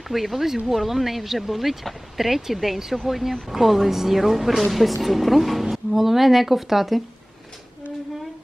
Як виявилось, горло в неї вже болить третій день сьогодні. Коло зіру бери без цукру. Головне не ковтати.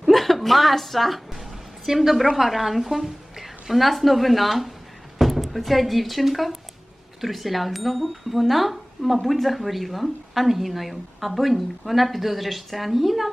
Маша! Всім доброго ранку. У нас новина. Оця дівчинка в труселях знову. Вона, мабуть, захворіла ангіною або ні. Вона підозрює, що це ангіна,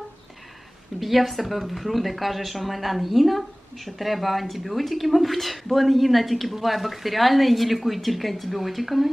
б'є в себе в груди, каже, що в мене ангіна, що треба антибіотики, мабуть. Бо ангіна тільки буває бактеріальна, її лікують тільки антибіотиками.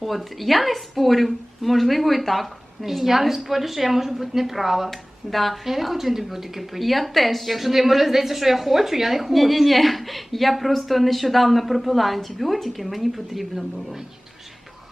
От я не спорю, можливо, і так. Не І я не спорю, що я можу бути неправа. Да. Я не хочу антибіотики пити. Я теж. Якщо тобі може здається, що я хочу, я не хочу. Ні, ні, ні. Я просто нещодавно пропила антибіотики, мені потрібно було.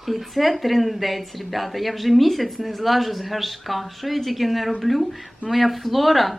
І це трендець, ребята. Я вже місяць не злажу з горшка. Що я тільки не роблю, моя флора,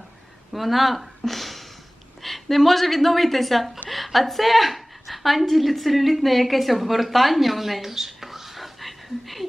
вона не може відновитися. А це антилюцелюлітне якесь обгортання в неї.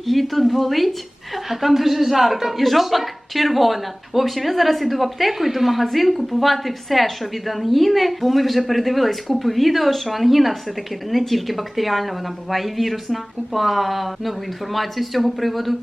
Їй тут болить, а там дуже жарко. І жопа червона. В общем, я зараз іду в аптеку, йду в магазин купувати все, що від ангіни, бо ми вже передивились купу відео, що ангіна все-таки не тільки бактеріальна, вона буває і вірусна. Купа нової інформації з цього приводу.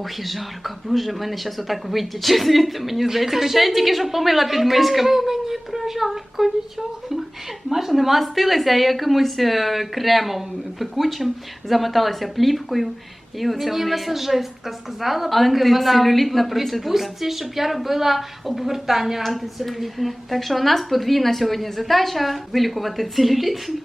Ох, і жарко, боже, мене зараз отак витіче звідти, мені здається, хоча я тільки що помила під мишками. Кажи мені про жарко нічого. Маша не мастилася якимось е, кремом пекучим, замоталася плівкою. І оце Мені масажистка сказала, поки вона процедура. відпустці, щоб я робила обгортання антицелюлітне. Так що у нас подвійна сьогодні задача вилікувати целюліт,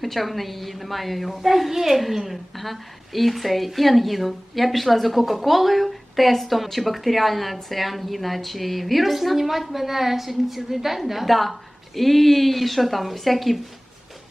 хоча в неї немає його. Та є він. Ага. І цей, і ангіну. Я пішла за Кока-Колою, тестом, чи бактеріальна це ангіна, чи вірусна. знімати мене сьогодні цілий день, так? Да. І що там, всякі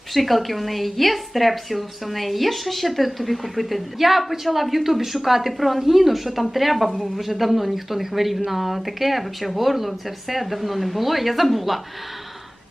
пшикалки у неї є, стрепсілус у неї є. Що ще тобі купити? Я почала в Ютубі шукати про ангіну, що там треба, бо вже давно ніхто не хворів на таке, взагалі горло, це все давно не було. Я забула.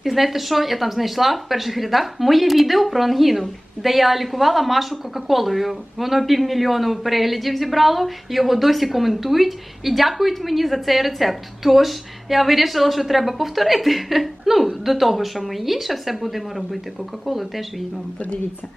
І знаєте що? Я там знайшла в перших рядах моє відео про ангіну, де я лікувала Машу Кока-Колою. Воно півмільйону переглядів зібрало, його досі коментують і дякують мені за цей рецепт. Тож я вирішила, що треба повторити. Ну, до того, що ми інше все будемо робити. Кока-колу теж візьмемо. Подивіться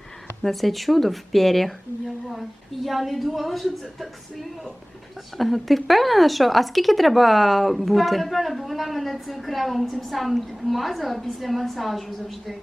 на це чудо в пер'ях. Я, не думала, що це так сильно. Ти впевнена, що? А скільки треба бути? Правда, правда, бо вона мене цим кремом цим самим типу мазала після масажу завжди.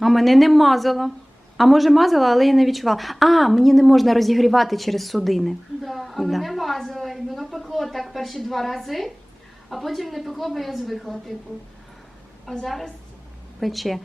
А мене не мазала. А може мазала, але я не відчувала. А, мені не можна розігрівати через судини. Да, а Да. мене мазала, і воно пекло так перші два рази, а потім не пекло, бо я звикла, типу. А зараз Пече.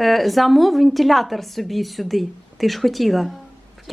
Е, замов вентилятор собі сюди. Ти ж хотіла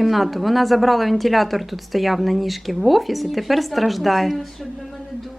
кімнату. Вона забрала вентилятор, тут стояв на ніжки в офіс і тепер страждає. щоб на мене дув.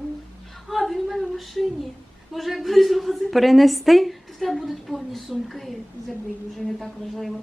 А, він у мене в машині. Може, як будеш возити, Перенести? то в тебе будуть повні сумки. Забий, вже не так важливо.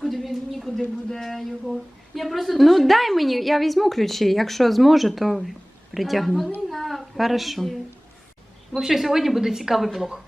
Куди він нікуди буде його. Я просто Ну дуже- дай мені, я візьму ключі. Якщо зможу, то А, притягну. Вони на Хорошо. комоді. В общем, сьогодні буде цікавий влог.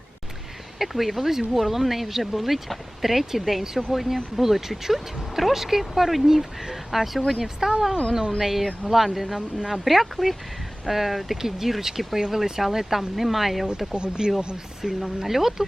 Як виявилось, горло в неї вже болить третій день сьогодні. Було чуть-чуть, трошки пару днів. А сьогодні встала, воно у неї гланди набрякли, е, такі дірочки появилися, але там немає такого білого сильного нальоту.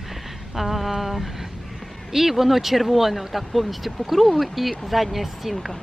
І воно червоне, отак повністю по кругу, і задня стінка.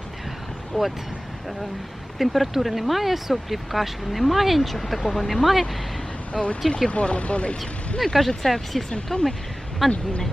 От. Е, температури немає, соплів, кашлю немає, нічого такого немає. От, тільки горло болить. Ну і каже, це всі симптоми ангіни.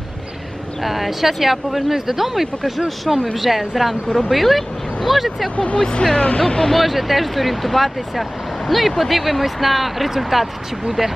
Зараз я повернусь додому і покажу, що ми вже зранку робили. Може, це комусь е, допоможе теж зорієнтуватися. Ну і подивимось на результат, чи буде.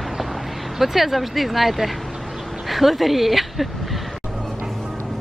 Бо це завжди, знаєте, лотерея.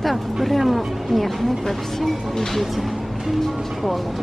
Так, беремо. Ні, не пепсі, візьміть коло.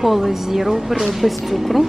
Коло зіру беру без цукру.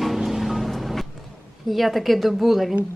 Я таки добула він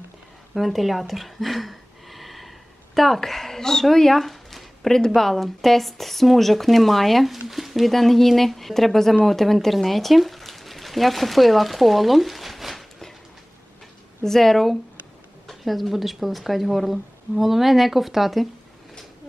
вентилятор. Так, що я придбала? Тест смужок немає від ангіни. Треба замовити в інтернеті. Я купила колу. Zero. Зараз будеш полоскати горло. Головне не ковтати.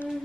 Мгм.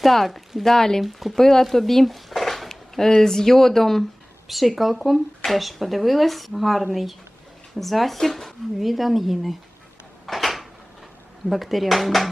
Так, далі купила тобі е, з йодом пшикалку. Теж подивилась. Гарний засіб від ангіни. Бактеріальний.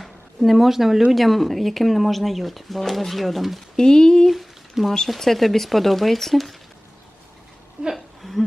Не можна людям, яким не можна йод, бо воно з йодом. І Маша, це тобі сподобається.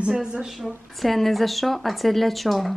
Це за що? Це не за що, а це для чого?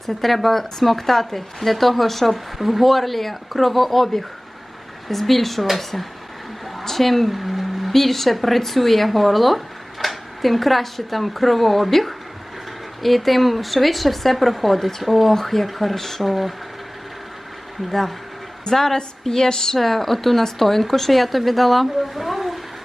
Це треба смоктати для того, щоб в горлі кровообіг збільшувався. Чим більше працює горло, тим краще там кровообіг, і тим швидше все проходить. Ох, як хорошо. Да. Зараз п'єш е, оту настоянку, що я тобі дала.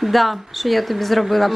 Да, що я тобі зробила.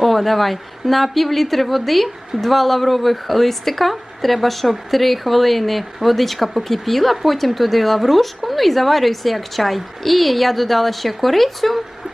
О, давай. На пів літри води, два лаврових листика. Треба, щоб три хвилини водичка покипіла, потім туди лаврушку, ну і заварюється як чай. І я додала ще корицю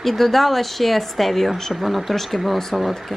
і додала ще стевію, щоб воно трошки було солодке.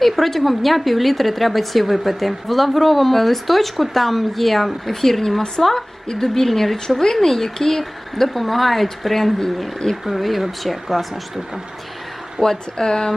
І протягом дня пів літри треба ці випити. В лавровому листочку там є ефірні масла і добільні речовини, які допомагають при ангіні. І, і взагалі класна штука. От, е,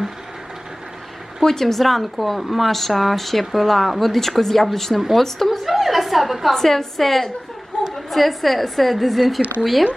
потім зранку Маша ще пила водичку з яблучним оцтом. На себе. Це все, це все, все дезінфікує.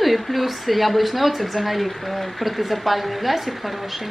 Ну і плюс яблучний оцет взагалі е, протизапальний засіб хороший.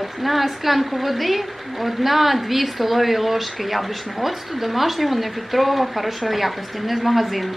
От, на склянку води одна-дві столові ложки яблучного оцту домашнього, нефільтрового, хорошої якості, не з магазину.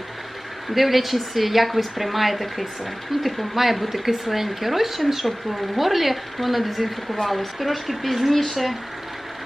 Дивлячись, як ви сприймаєте кисле. Ну, типу, має бути кисленький розчин, щоб в горлі воно дезінфікувалось. Трошки пізніше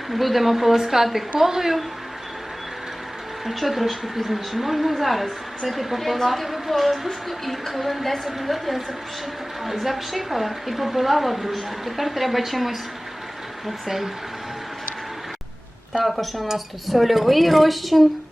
будемо полоскати колою. А що трошки пізніше? Можна зараз. Це ти Я попила, тільки випила лаврушку і хвилин 10 минут я запшикала. запшикала і попила лаврушку. Тепер треба чимось оцей. Також у нас тут сольовий розчин.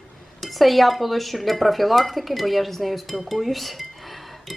Це я полощу для профілактики, бо я ж з нею спілкуюсь.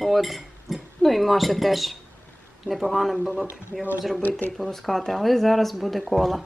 От. Ну і Маші теж непогано було б його зробити і полоскати, але зараз буде кола.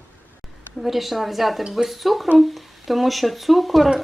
Вирішила взяти без цукру, тому що цукор е,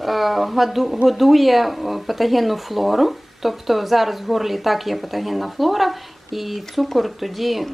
годує е, патогенну флору. Тобто зараз в горлі так є патогенна флора, і цукор тоді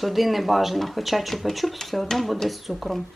туди не бажано. Хоча чупа-чупс все одно буде з цукром.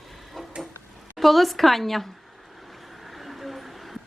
Полоскання.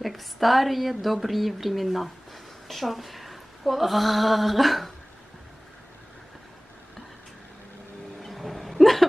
Як в старі добрі времена. Що?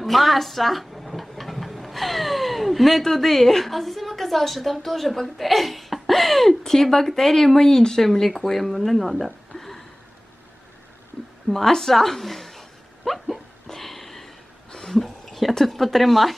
Маша! Не туди. А сама казала, що там теж бактерії. Ті бактерії ми іншим лікуємо, не треба. Маша. Я тут потримаю.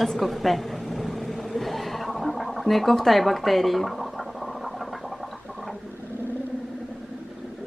Зараз ковте. Не ковтай бактерії.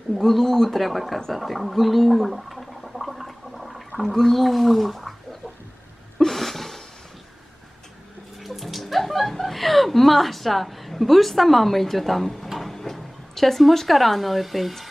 Глу треба казати. Глу. Глу. Маша, будеш сама мить там. Зараз мошкара налетить.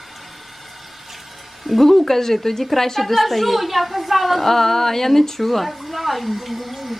Глу кажи, тоді краще достає. Кажу, я казала. А, я не чула. Я знаю. Глу.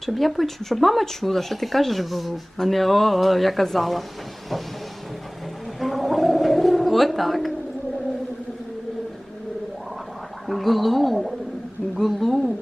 Щоб я почула, щоб мама чула, що ти кажеш глу, а не о, я казала. Отак. Глу. Глу.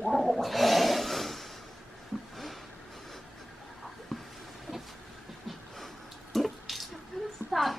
Так.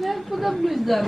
Я подивлюсь зараз.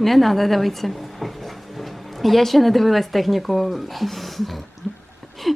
Не треба дивитися. Я ще не дивилась техніку,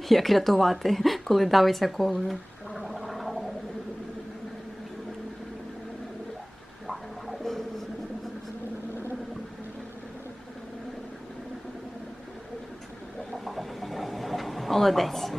як рятувати, коли давиться колою. Молодець.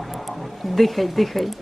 Дихай, дихай.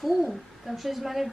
Фу, там щось з мене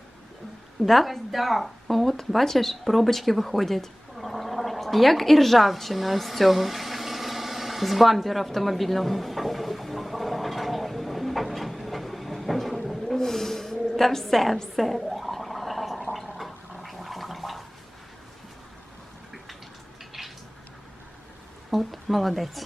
Да? якась да. От, бачиш, пробочки виходять. Як і ржавчина з цього, з бампера автомобільного. Та все, все. От, молодець.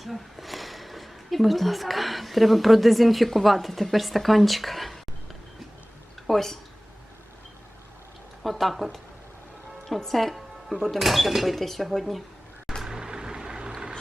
Будь ласка, треба продезінфікувати тепер стаканчик. Ось. Отак от. Оце будемо ще пити сьогодні.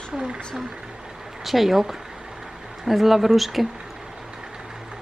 Що це? Чайок з лаврушки.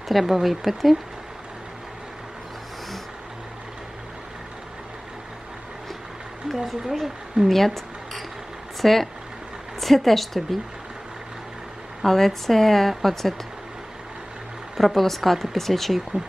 Треба випити. Теж дуже? Ні. Це, це теж тобі. Але це оцет прополоскати після чайку.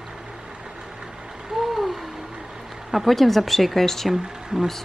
А потім запшикаєш чим ось.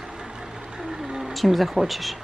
Чим захочеш.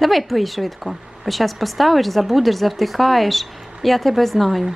Давай пий швидко. Бо зараз поставиш, забудеш, завтикаєш. Я тебе знаю.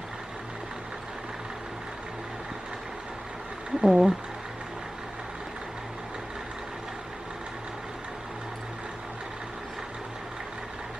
О.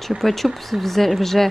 Чупа-чупс вже, вже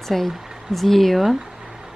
цей з'їла,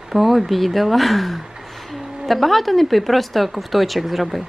пообідала. Та багато не пий, просто ковточок зроби.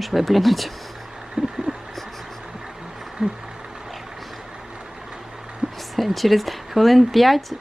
Можеш виплюнути. Все, через хвилин 5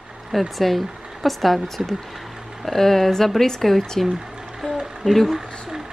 цей поставить сюди. Е, забризкаю тім. Люк.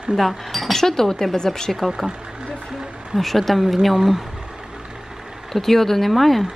Да. А що то у тебе за пшикалка? А що там в ньому? Тут йоду немає?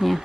Ні.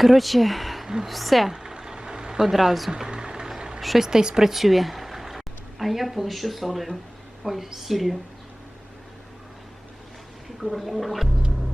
Коротше, все одразу. Щось та й спрацює. Я полощу содою. Ой, сіллю.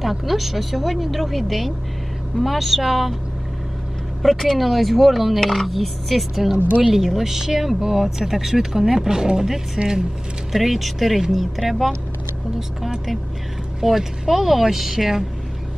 Так, ну що, сьогодні другий день. Маша прокинулась горло в неї, звісно, боліло ще, бо це так швидко не проходить. Це 3-4 дні треба полоскати. От, полоще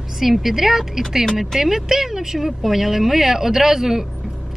всім підряд, і тим, і тим, і тим. Ну, общем, ви поняли. Ми одразу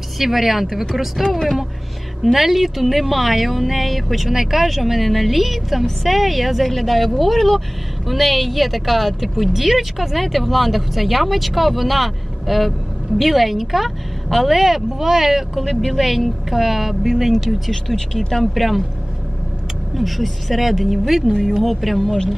всі варіанти використовуємо. Наліту немає у неї, хоч вона й каже, у мене наліт, там все. Я заглядаю в горло. У неї є така, типу, дірочка, знаєте, в гландах ця ямочка, вона е, біленька, але буває, коли біленька, біленькі ці штучки, і там прям ну, щось всередині видно, його прям можна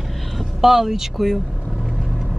паличкою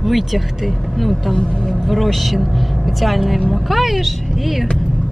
витягти. Ну там в розчин спеціально макаєш і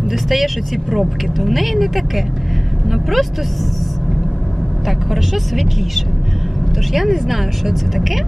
достаєш оці пробки. То в неї не таке. Воно просто так хорошо світліше. Тож я не знаю, що це таке.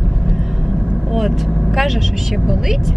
От, каже, що ще болить.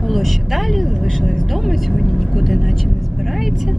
Було ще далі, залишилась вдома, сьогодні нікуди наче не збирається.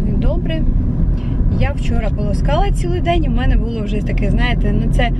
Ну і добре. Я вчора полоскала цілий день, в мене було вже таке, знаєте, ну це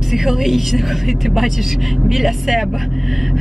психологічно, коли ти бачиш біля себе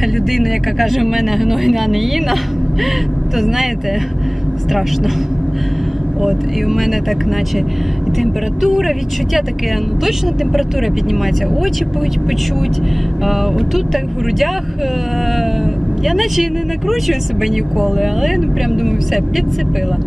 людину, яка каже, в мене гнойна неїна, то знаєте, страшно. От, і у мене так, наче і температура, відчуття таке, ну точно температура піднімається, очі печуть, а, отут так в грудях. е, Я наче і не накручую себе ніколи, але ну прям думаю, все, підцепила.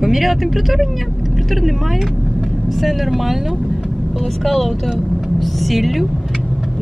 Поміряла температуру? Ні, температури немає, все нормально. Полоскала ото сіллю.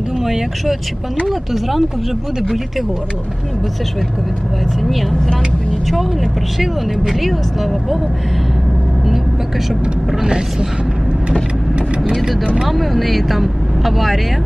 Думаю, якщо чіпанула, то зранку вже буде боліти горло. Ну, бо це швидко відбувається. Ні, зранку нічого, не прошило, не боліло, слава Богу. Ну, поки що пронесло. Їду до мами, у неї там аварія,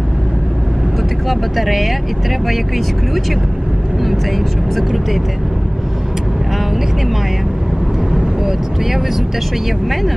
потекла батарея, і треба якийсь ключик, ну цей, щоб закрутити. А у них немає. От, то я везу те, що є в мене,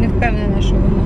не впевнена, що воно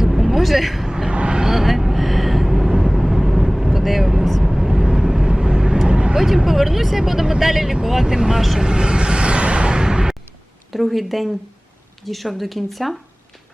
допоможе. Але подивимось. Потім повернуся і будемо далі лікувати Машу. Другий день дійшов до кінця.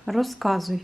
Розказуй,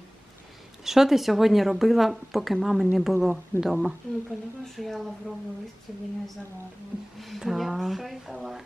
що ти сьогодні робила, поки мами не було вдома? Ну, понятно, що я лаврове листя не заварила. Я пшикала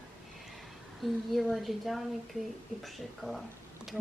і їла лідяники і пшикала.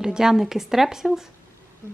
Льодяники стрепсілс Угу.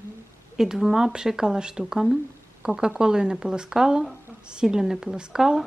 і двома пшикала штуками. Кока-колою не полоскала, сіллю не полоскала.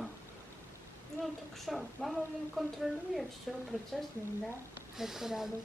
Ну так що, мама не контролює, все, процес не йде, не порядок.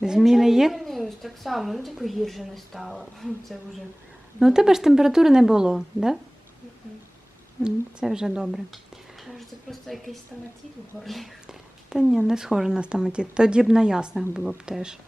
Зміни Я є? змінилось, так само, ну типу гірше не стало. Це вже. Ну, у тебе ж температури не було, да? Мгм. М, Це вже добре. Може це просто якийсь стоматит у горлі. Та ні, не схоже на стоматит. Тоді б на ясних було б теж.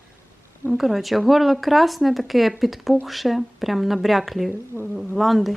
Ну, коротше, горло красне, таке підпухше, прям набряклі е, гланди.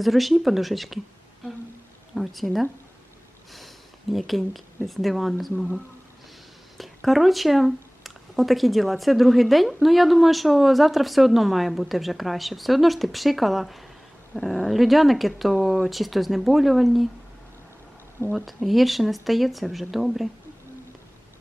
Зручні подушечки. Оці, да? М'якенькі, з дивану з мого. Коротше, отакі діла. Це другий день. Ну, я думаю, що завтра все одно має бути вже краще. Все одно ж ти пшикала. Е, Людяники то чисто знеболювальні. От. Гірше не стає, це вже добре.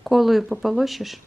Колою пополощиш.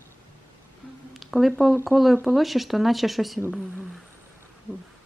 Коли колою полощиш, то наче щось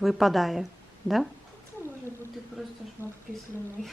випадає. Да? Це може бути просто шматки слюни.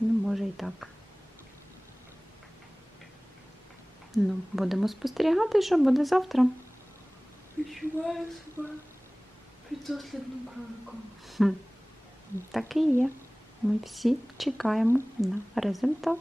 Ну, може і так. Ну, будемо спостерігати, що буде завтра. Відчуваю себе піддослідним кроликом. Так і є. Ми всі чекаємо на результат.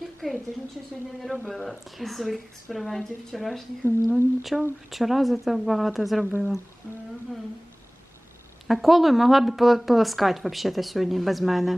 Який? Ти ж нічого сьогодні не робила із своїх експериментів вчорашніх. Ну нічого, вчора зато багато зробила. А колою могла б поло- полоскати взагалі сьогодні без мене.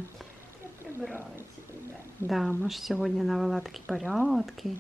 Я прибирала цілий день. Да, Маш сьогодні навела такі порядки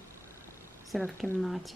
в себе в кімнаті.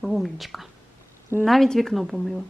Умнічка. Навіть вікно помила.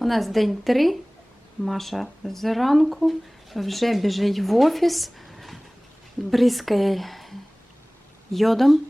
У нас день три. Маша зранку вже біжить в офіс, бризкає йодом.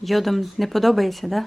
Йодом не подобається, да?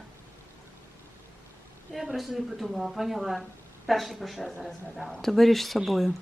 Я просто не подумала, поняла. Перше, про що я зараз згадала. То береш з собою.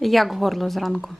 Як горло зранку?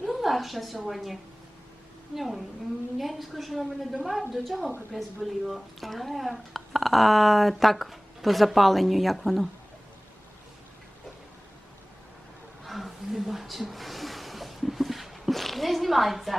Ну, легше сьогодні. Ну, я не скажу, що на мене дома до цього капець боліло, але А так, по запаленню, як воно? не бачу. Не знімається.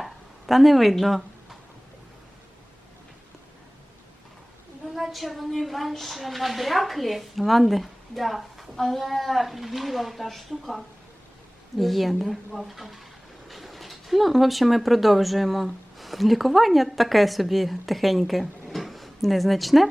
Та не видно. Ну, наче вони менше набряклі, Ланди? Да. але біла та штука. Є, дуже да? Ну, в общем, ми продовжуємо лікування таке собі тихеньке, незначне,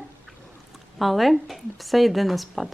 але все йде на спад.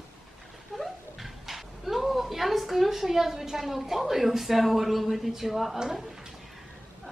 Ну, я не скажу, що я, звичайно, колою все горло витечила, але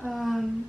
ем,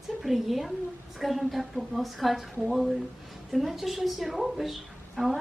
це приємно, скажімо так, пополоскати колою. Ти наче щось і робиш, але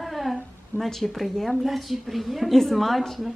Наче приємно, наче приємно. і смачно.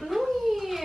Ну і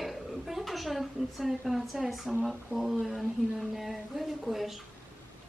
понятно, що це не панацея, сама колою ангіну не вилікуєш.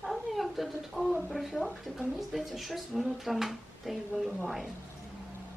Але як додаткова профілактика, мені здається, щось воно там та й вимиває.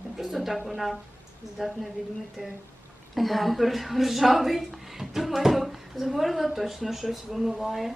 Не просто так вона здатна відмити бампер ржавий. Думаю, з горла точно щось вимиває.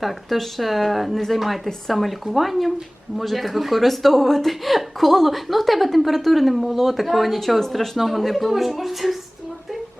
Так, тож е, не займайтесь самолікуванням, можете Як? використовувати коло. Ну, у тебе температури не було, такого Да, нічого ну, страшного тому не думаю, було. може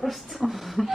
просто.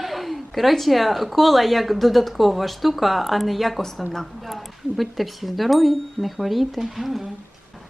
Коротше, кола як додаткова штука, а не як основна. Да. Будьте всі здорові, не хворійте.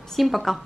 Всім пока!